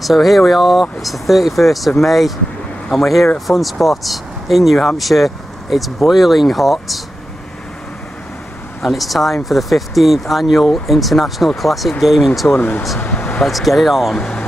So here we are, it's the 31st of May and we're here at Funspot in New Hampshire. It's boiling hot and it's time for the 15th annual International Classic Gaming Tournament. Let's get it on.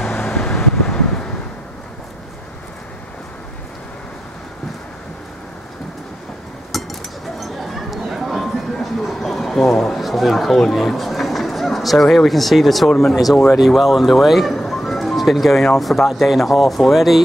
In here. So here we can see the tournament is already well underway. It's been going on for about a day and a half already.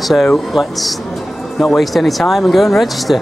So let's not waste any time and go and register.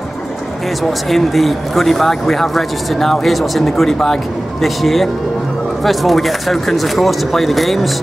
Here's what's in the goodie bag. We have registered now. Here's what's in the goodie bag this year. First of all, we get tokens, of course, to play the games.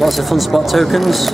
Lots of Funspot tokens.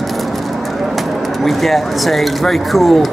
We get a very cool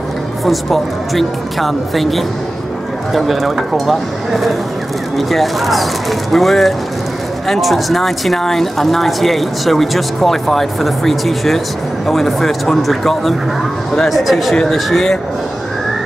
Funspot drink can thingy. Don't really know what you call that. We get, we were entrance 99 and 98, so we just qualified for the free t-shirts. Only the first 100 got them. So there's a t-shirt this year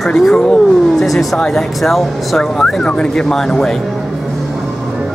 pretty cool. It is in size XL, so I think I'm going to give mine away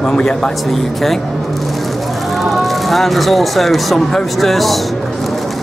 when we get back to the UK. And there's also some posters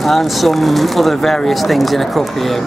and some other various things in a cup here.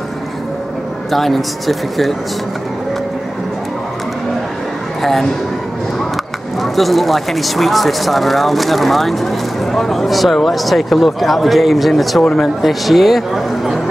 Dining certificate, pen. Doesn't look like any sweets this time around, but never mind. So let's take a look at the games in the tournament this year.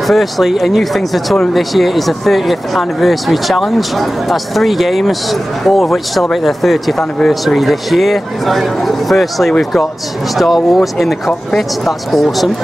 Firstly, a new thing to the tournament this year is the 30th anniversary challenge. That's three games, all of which celebrate their 30th anniversary this year. Firstly, we've got Star Wars in the cockpit, that's awesome.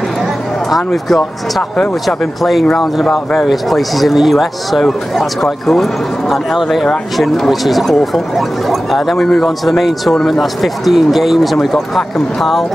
And we've got Tapper, which I've been playing around and about various places in the US, so that's quite cool. And Elevator Action, which is awful. Uh, then we move on to the main tournament, that's 15 games, and we've got Pac and Pal,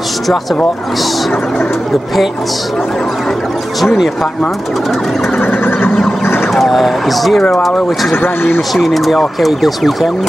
Stratovox, The Pit, Junior Pac-Man, uh, Zero Hour, which is a brand new machine in the arcade this weekend,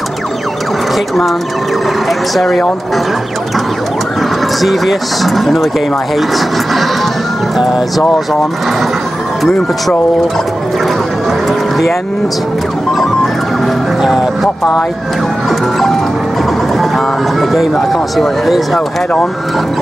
Kickman, Xerion, Xevious, another game I hate, uh, Zarzon, Moon Patrol, The End, uh, Popeye, and a game that I can't see what it is. Oh, Head On.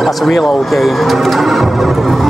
That's a real old game.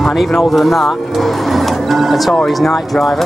And even older than that, Atari's Night Driver.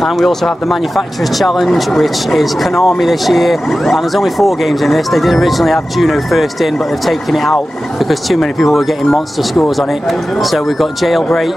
And we also have the Manufacturers Challenge, which is Konami this year. And there's only four games in this. They did originally have Juno first in, but they've taken it out because too many people were getting monster scores on it. So we've got Jailbreak,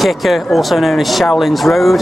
Kicker, also known as Shaolin's Road,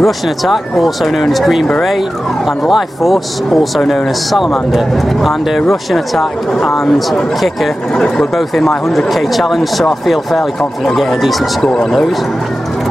Russian Attack, also known as Green Beret, and Life Force, also known as Salamander. And uh, Russian Attack and Kicker were both in my 100k challenge, so I feel fairly confident of getting a decent score on those.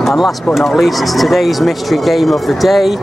And last but not least, today's mystery game of the day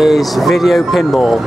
is Video Pinball,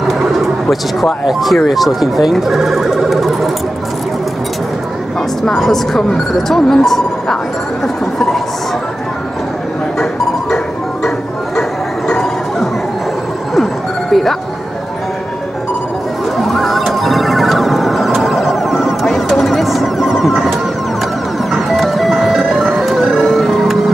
which is quite a curious looking thing. Whilst Matt has come for the tournament, I have come for this.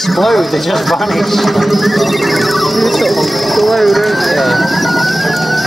Explode, they just vanish. Glow, don't they?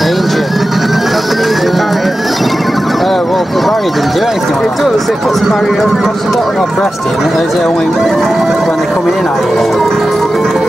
Danger. Oh, well, the barrier didn't do anything like It that. does, it puts a barrier across the bottom. I pressed it, and it's only when they're coming in at you.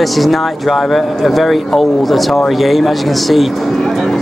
This is Night Driver, a very old Atari game. As you can see,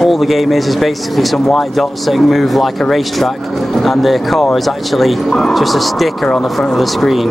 all the game is is basically some white dots that move like a racetrack, and the car is actually just a sticker on the front of the screen.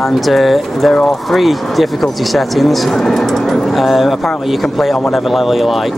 And uh, there are three difficulty settings. Uh, apparently, you can play it on whatever level you like.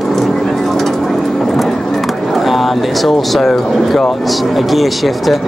And it's also got a gear shifter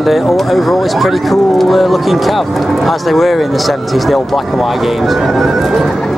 and uh, overall it's pretty cool uh, looking cab, as they were in the 70s, the old black and white games.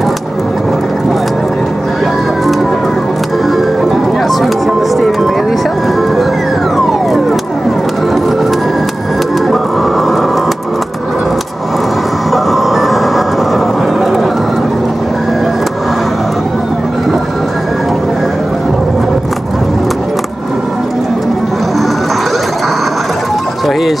Here's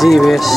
Xevious,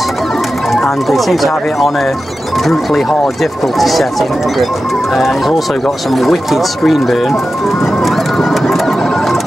and they seem to have it on a brutally hard difficulty setting. Uh, it's also got some wicked screen burn.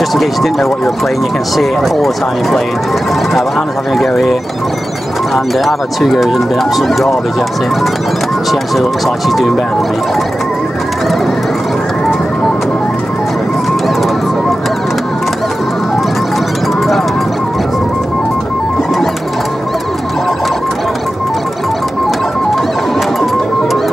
Just in case you didn't know what you were playing, you can see it all the time you're playing. Uh, but Anna's having a go here, and uh, I've had two goes and been absolute garbage at it. She actually looks like she's doing better than me.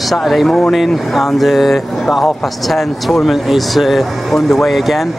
Saturday morning and uh, about half past ten. Tournament is uh, underway again.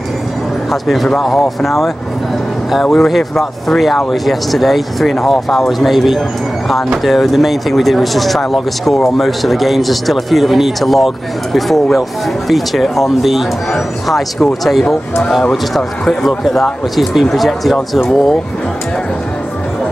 Has been for about half an hour. Uh, we were here for about three hours yesterday, three and a half hours maybe. And uh, the main thing we did was just try and log a score on most of the games. There's still a few that we need to log before we'll feature on the high score table. Uh, we'll just have a quick look at that, which is being projected onto the wall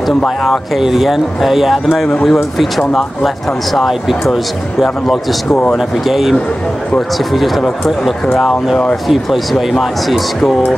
done by Aurcade again. Uh, yeah, at the moment we won't feature on that left hand side because we haven't logged a score on every game. But if we just have a quick look around, there are a few places where you might see a score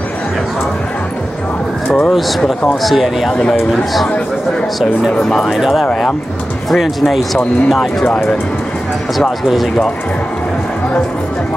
for us, but I can't see any at the moment. So never mind. Oh, there I am. 308 on Night Driver. That's about as good as it got.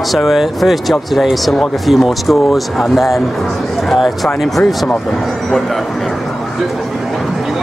So uh, first job today is to log a few more scores and then uh, try and improve some of them.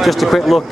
Just a quick look,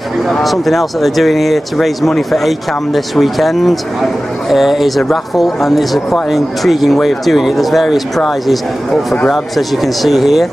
something else that they're doing here to raise money for ACAM this weekend uh, is a raffle and it's a quite an intriguing way of doing it. There's various prizes up for grabs as you can see here.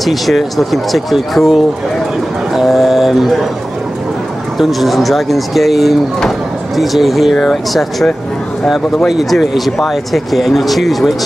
T-shirts looking particularly cool. Um, Dungeons and Dragons game, DJ Hero, etc. Uh, but the way you do it is you buy a ticket and you choose which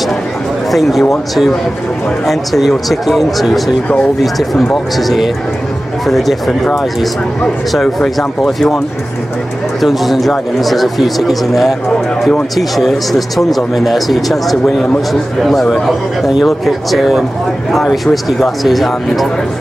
thing you want to enter your ticket into. So you've got all these different boxes here for the different prizes. So, for example, if you want Dungeons and Dragons, there's a few tickets in there. If you want T-shirts, there's tons of them in there, so your chance to win are much lower. Then you look at um, Irish whiskey glasses, and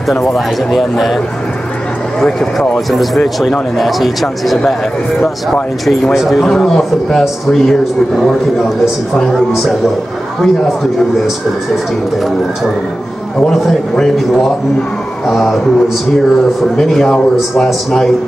don't know what that is at the end there brick of cards and there's virtually none in there so your chances are better. That's quite an intriguing way of doing it. for the past three years we've been working on this, and finally we said, look, we have to do this for the 15th annual tournament. I want to thank Randy Lawton, uh, who was here for many hours last night,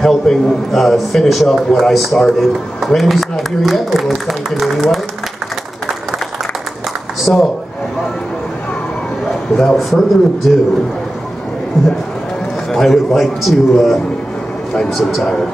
helping uh, finish up what I started. Randy's not here yet, but we'll thank him anyway. So, without further ado, I would like to. Uh, I'm so tired.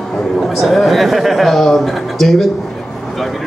Um, David,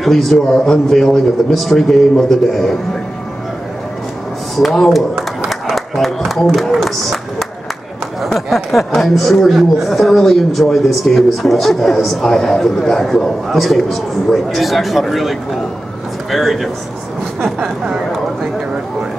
please do our unveiling of the mystery game of the day. Flower by Komax. I'm sure you will thoroughly enjoy this game as much as I have in the back row. This game is great. It's actually really cool. It's very different.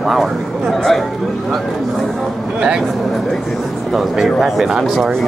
Flower. That was baby Pac-Man. I'm sorry.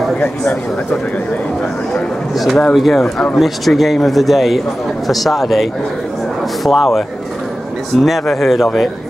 So there we go. Mystery game of the day for Saturday. Flower. Never heard of it.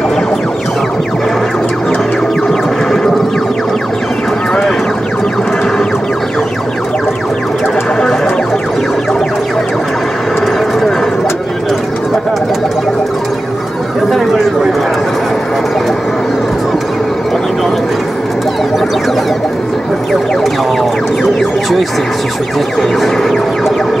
Oh, joystick's just ridiculous. So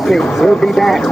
Okay, we'll be back.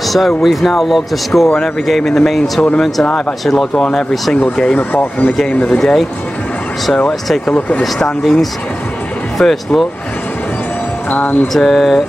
So we've now logged a score on every game in the main tournament, and I've actually logged one on every single game apart from the game of the day. So let's take a look at the standings. First look, and uh,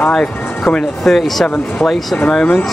I've come in at 37th place at the moment,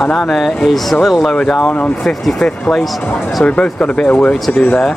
and Anna is a little lower down on 55th place. So we've both got a bit of work to do there,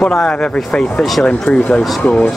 but I have every faith that she'll improve those scores.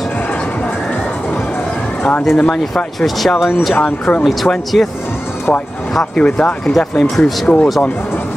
And in the Manufacturers Challenge, I'm currently 20th. Quite happy with that. I can definitely improve scores on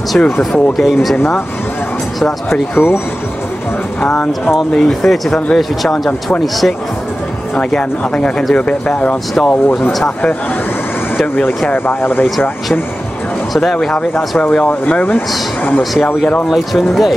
two of the four games in that. So that's pretty cool. And on the 30th Anniversary Challenge, I'm 26th. And again, I think I can do a bit better on Star Wars and Tapper. Don't really care about elevator action. So there we have it. That's where we are at the moment. And we'll see how we get on later in the day.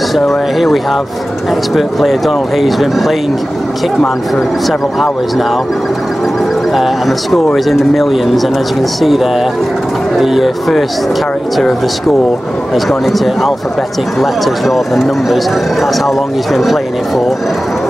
So uh, here we have expert player Donald Hayes been playing Kickman for several hours now, uh, and the score is in the millions. And as you can see there, the uh, first character of the score has gone into alphabetic letters rather than numbers. That's how long he's been playing it for.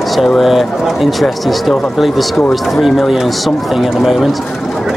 So uh, interesting stuff. I believe the score is three million something at the moment.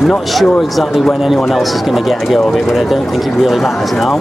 Not sure exactly when anyone else is going to get a go of it, but I don't think it really matters now.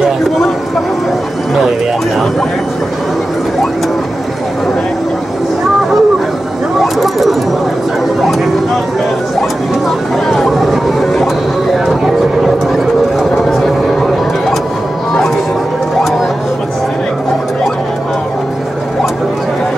Yeah. End now.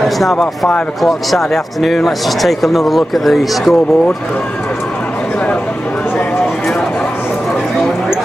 It's now about five o'clock Saturday afternoon. Let's just take another look at the scoreboard.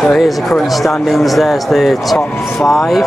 So here's the current standings. There's the top five.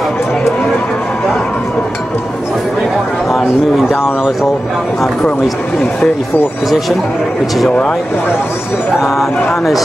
And moving down a little, I'm currently in 34th position, which is alright. And Anna's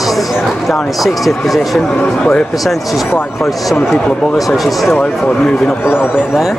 down in 60th position, but her percentage is quite close to some of the people above her, so she's still hopeful of moving up a little bit there.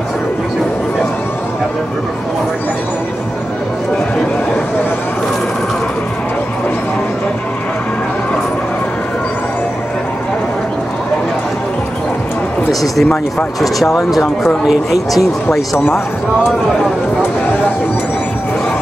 This is the Manufacturers Challenge and I'm currently in 18th place on that.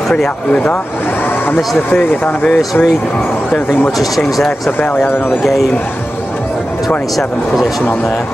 Pretty happy with that. And this is the 30th anniversary. Don't think much has changed there because I barely had another game. 27th position on there.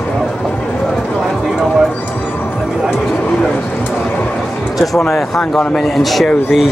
Just want to hang on a minute and show the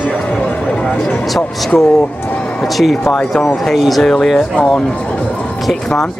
top score achieved by Donald Hayes earlier on Kickman.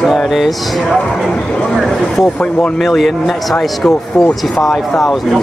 There it is. 4.1 million. Next highest score 45,000.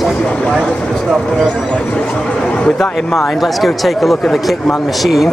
With that in mind, let's go take a look at the Kickman machine.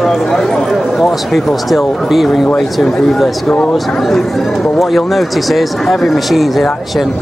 Lots of people still beavering away to improve their scores. But what you'll notice is every machine's in action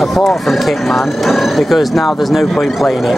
apart from Kickman because now there's no point playing it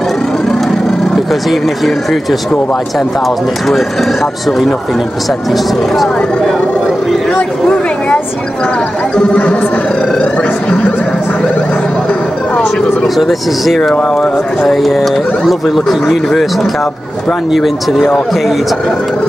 because even if you improved your score by 10,000 it's worth absolutely nothing in percentage terms. You're like moving as you. Uh, So this is Zero Hour, a uh, lovely looking universal cab, brand new into the arcade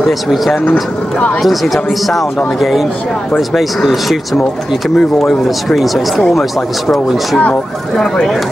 this weekend. Doesn't seem to have any sound on the game, but it's basically a shoot 'em up. You can move all over the screen, so it's almost like a scrolling shoot 'em up.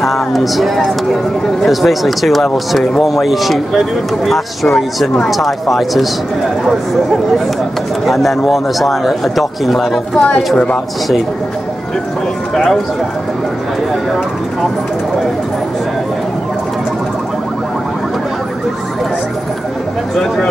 And there's basically two levels to it. One where you shoot asteroids and TIE fighters, and then one that's like a, a docking level, which we're about to see.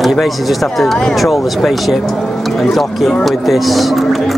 You basically just have to control the spaceship and dock it with this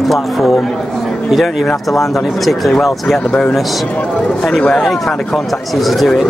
platform. You don't even have to land on it particularly well to get the bonus. Anywhere, any kind of contact seems to do it.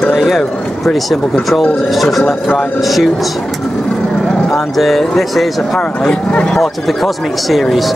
There you go, pretty simple controls, it's just left, right and shoot. And uh, this is apparently part of the Cosmic series,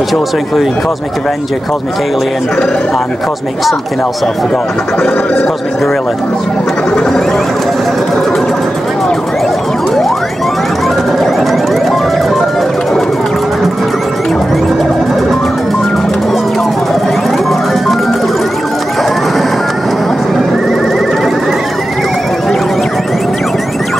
which also included Cosmic Avenger, Cosmic Alien and Cosmic something else I've forgotten. Cosmic Gorilla.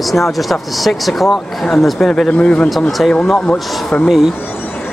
It's now just after six o'clock and there's been a bit of movement on the table, not much for me.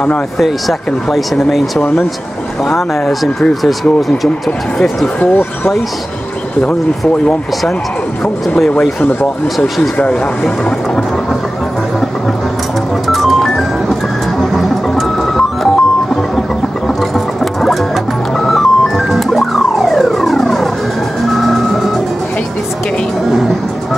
I'm now in 32nd place in the main tournament, but Anna has improved her scores and jumped up to 54th place with 141%, comfortably away from the bottom, so she's very happy.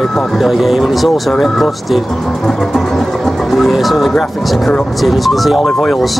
Very popular game and it's also a bit busted. The, uh, some of the graphics are corrupted, as you can see Olive Oyl's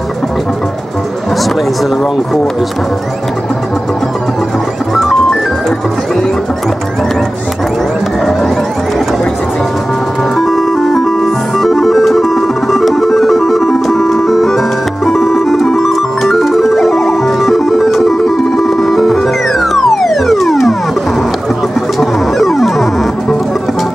split into the wrong quarters.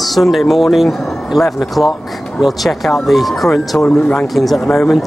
Sunday morning, 11 o'clock. We'll check out the current tournament rankings at the moment.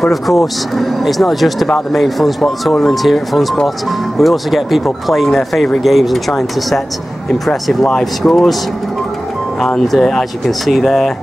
But of course, it's not just about the main FunSpot tournament here at FunSpot. We also get people playing their favourite games and trying to set impressive live scores. And uh, as you can see there,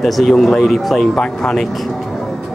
there's a young lady playing Bank Panic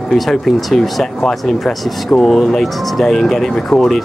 who's hoping to set quite an impressive score later today and get it recorded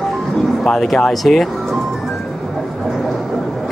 by the guys here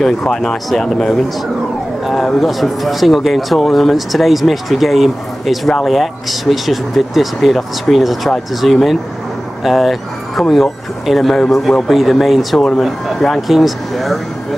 going quite nicely at the moment. Uh, we've got some single game tournaments. Today's mystery game is Rally X, which just disappeared off the screen as I tried to zoom in. Uh, coming up in a moment will be the main tournament rankings.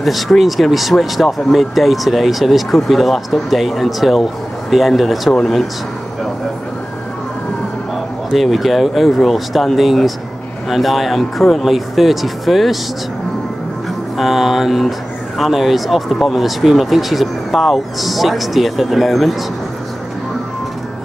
The screen's going to be switched off at midday today, so this could be the last update until the end of the tournament. There we go, overall standings, and I am currently 31st, and Anna is off the bottom of the screen. I think she's about 60th at the moment.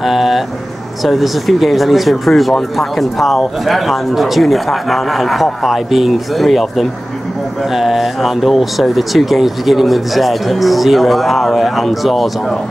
Uh, so there's a few games I need to improve on, Pac and Pal and Junior Pac-Man and Popeye being three of them. Uh, and also the two games beginning with Z, Zero Hour and Zarzon.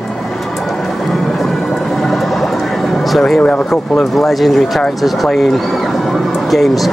So here we have a couple of legendary characters playing games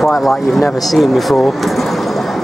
quite like you've never seen before.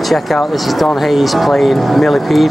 Check out, this is Don Hayes playing Millipede.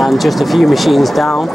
and just a few machines down,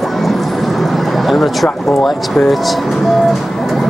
another trackball expert,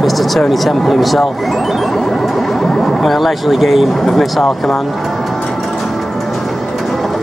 Mr. Tony Temple himself, and a leisurely game of Missile Command.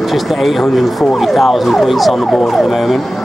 Just at 840,000 points on the board at the moment.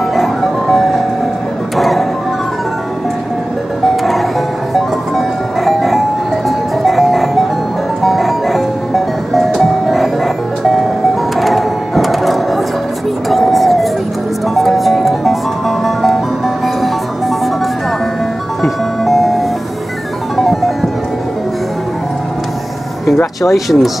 Congratulations,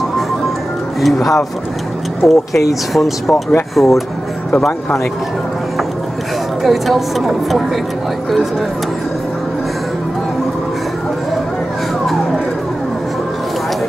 you have Aurcade's Fun Spot record for Bank Panic. Go tell someone for me. Like goes away.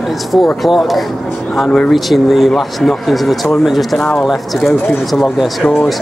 It's four o'clock and we're reaching the last knockings of the tournament. Just an hour left to go for people to log their scores.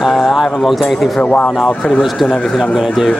Uh, I haven't logged anything for a while now. I've pretty much done everything I'm going to do.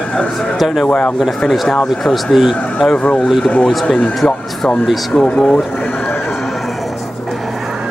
Don't know where I'm going to finish now because the overall leaderboard's been dropped from the scoreboard.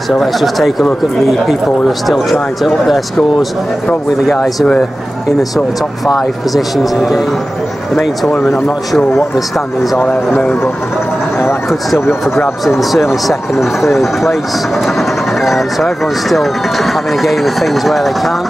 So let's just take a look at the people who are still trying to up their scores. Probably the guys who are in the sort of top five positions in the game. The main tournament, I'm not sure what the standings are there at the moment, but uh, that could still be up for grabs in certainly second and third place. Um, so everyone's still having a game of things where they can,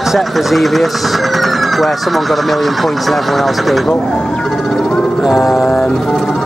except for Xevious, where someone got a million points and everyone else gave up. Um,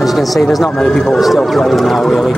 as you can see, there's not many people still playing now, really.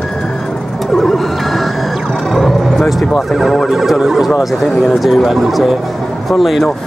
Most people, I think, have already done it as well as they think they're going to do. And uh, funnily enough,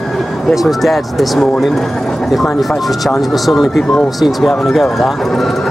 this was dead this morning, the manufacturer's challenge, but suddenly people all seem to be having a go at that.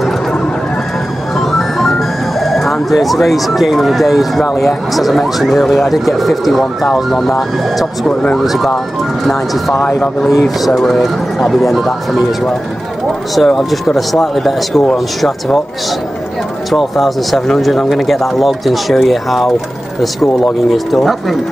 And uh, today's game of the day is Rally X, as I mentioned earlier. I did get 51,000 on that. Top score at the moment was about 95, I believe, so uh, that'll be the end of that for me as well. So I've just got a slightly better score on Stratovox, 12,700. I'm going to get that logged and show you how the score logging is done. Nothing.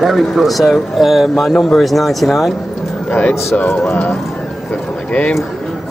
Very good. So uh, my number is 99. Alright, so uh, click on the game,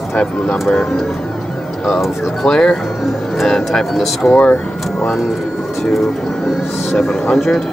type in the number of the player, and type in the score one, two, seven hundred.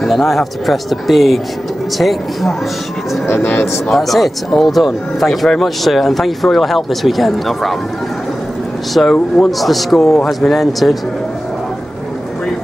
And then I have to press the big tick. And that's logged That's on. it, all done. Thank you very much, sir, and thank you for all your help this weekend. No problem. So once the score has been entered,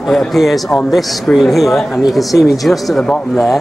it appears on this screen here, and you can see me just at the bottom there.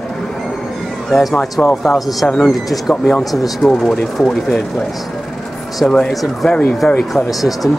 There's my 12,700, just got me onto the scoreboard in 43rd place. So uh, it's a very, very clever system,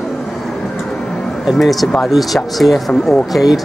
administered by these chaps here from Aurcade.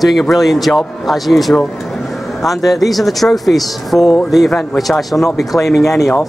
Doing a brilliant job, as usual. And uh, these are the trophies for the event, which I shall not be claiming any of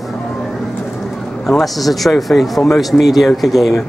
unless there's a trophy for most mediocre gamer.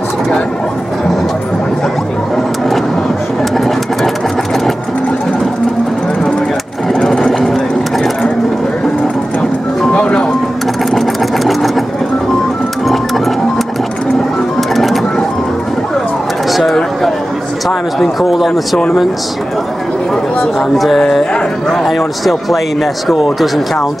Has been called on the tournament, and uh, anyone still playing their score doesn't count.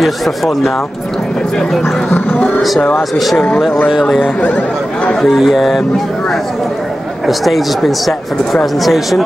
Just for fun now. So, as we showed a little earlier, the um, the stage has been set for the presentation.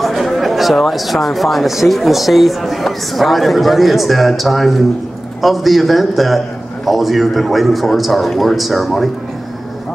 So let's try and find a seat and see. All right, everybody, it's that time of the event that all of you have been waiting for. It's our award ceremony.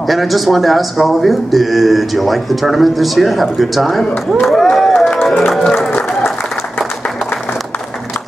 And I just wanted to ask all of you, did you like the tournament this year? Have a good time?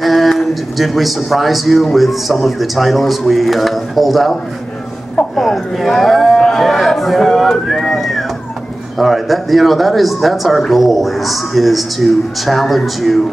And did we surprise you with some of the titles we uh, pulled out? All right, that you know that is that's our goal is is to challenge you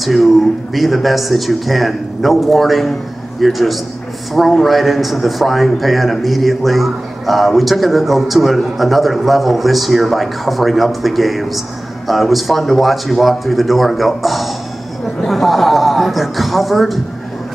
to be the best that you can. No warning, you're just thrown right into the frying pan immediately. Uh, we took it to a, another level this year by covering up the games. Uh, it was fun to watch you walk through the door and go, oh, they're covered.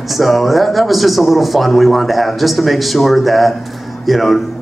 So that, that was just a little fun we wanted to have, just to make sure that, you know,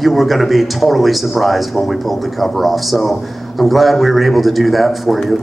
you were going to be totally surprised when we pulled the cover off. So I'm glad we were able to do that for you.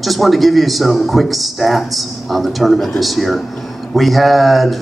Just wanted to give you some quick stats on the tournament this year. We had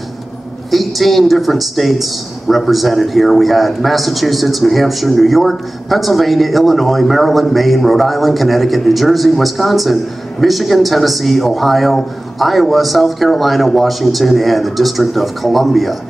18 different states represented here. We had Massachusetts, New Hampshire, New York, Pennsylvania, Illinois, Maryland, Maine, Rhode Island, Connecticut, New Jersey, Wisconsin, Michigan, Tennessee, Ohio, Iowa, South Carolina, Washington, and the District of Columbia.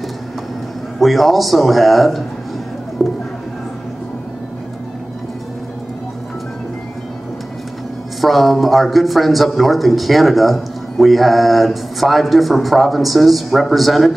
We also had from our good friends up north in Canada, we had five different provinces represented.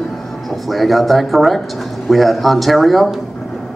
Hopefully I got that correct. We had Ontario,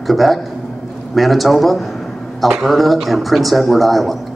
Quebec, Manitoba, Alberta, and Prince Edward Island.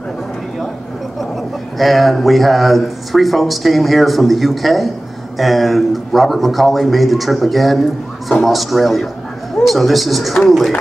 And we had three folks came here from the UK, and Robert McCauley made the trip again from Australia. So this is truly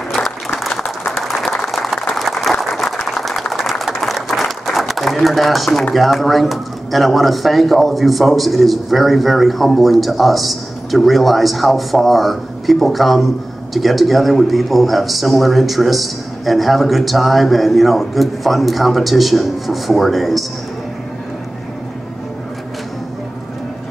an international gathering, and I want to thank all of you folks. It is very, very humbling to us to realize how far people come to get together with people who have similar interests and have a good time and, you know, a good fun competition for four days.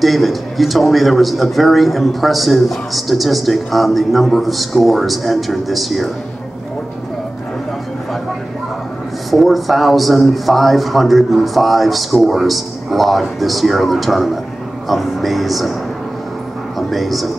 David, you told me there was a very impressive statistic on the number of scores entered this year. 4,505 scores logged this year in the tournament. Amazing. Amazing.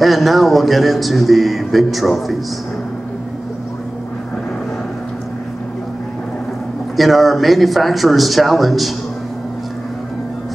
And now we'll get into the big trophies. In our Manufacturers Challenge,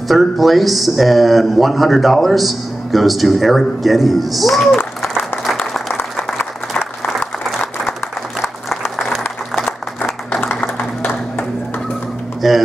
third place and $100 goes to Eric Geddes.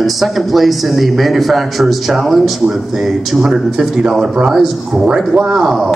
Second place in the Manufacturers Challenge with a $250 prize, Greg Lau.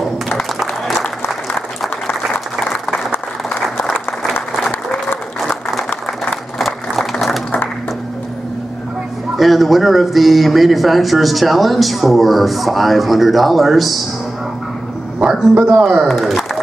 And the winner of the Manufacturers Challenge for $500, Martin Bedard.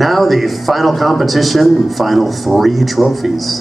Now the final competition, final three trophies.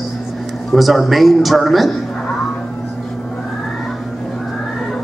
It was our main tournament.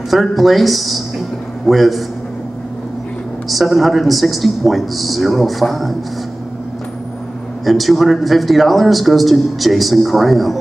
Third place with 760.05. And $250 goes to Jason Cram.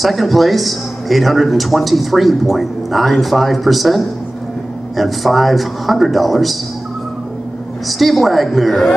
Second place, 823.95%, and $500, Steve Wagner.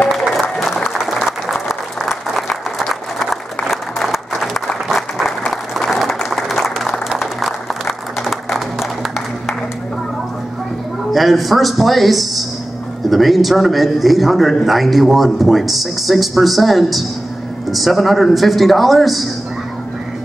And first place in the main tournament, 891.66%, and $750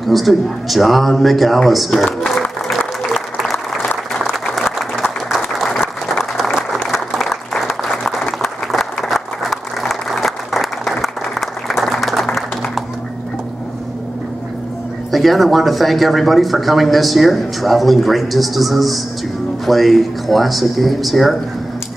goes to John McAllister. Again, I want to thank everybody for coming this year, traveling great distances to play classic games here.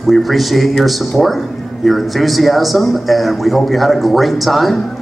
We appreciate your support, your enthusiasm, and we hope you had a great time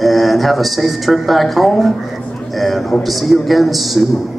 and have a safe trip back home and hope to see you again soon.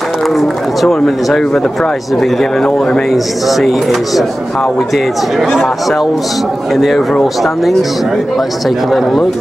So the tournament is over, the prizes have been given, all that remains to see is how we did ourselves in the overall standings. Let's take a little look.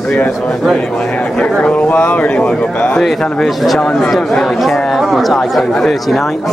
For a little while, or do you want to go back? 30th anniversary challenge, don't really care, but I came 39th.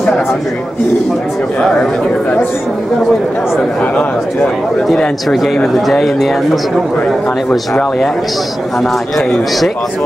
Did enter a game of the day in the end, and it was Rally X, and I came sixth.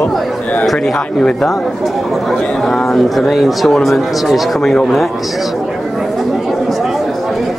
Pretty happy with that. And the main tournament is coming up next.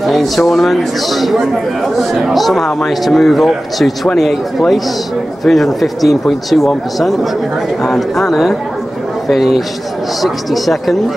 Main tournament somehow managed to move up to 28th place, 315.21%, and Anna finished 62nd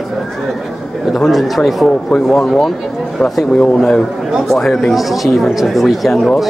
with 124.11. But I think we all know what her biggest achievement of the weekend was.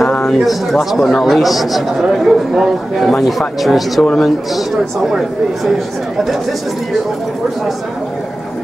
And last but not least, the manufacturers tournament.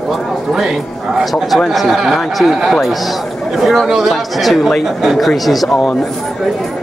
Dwayne, Top 20, 19th place. if you don't know that, Thanks to two late increases on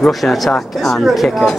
Rush'n Attack and kicker.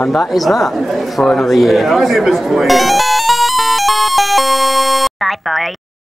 And that is that for another year. my name is Dwayne. Bye bye.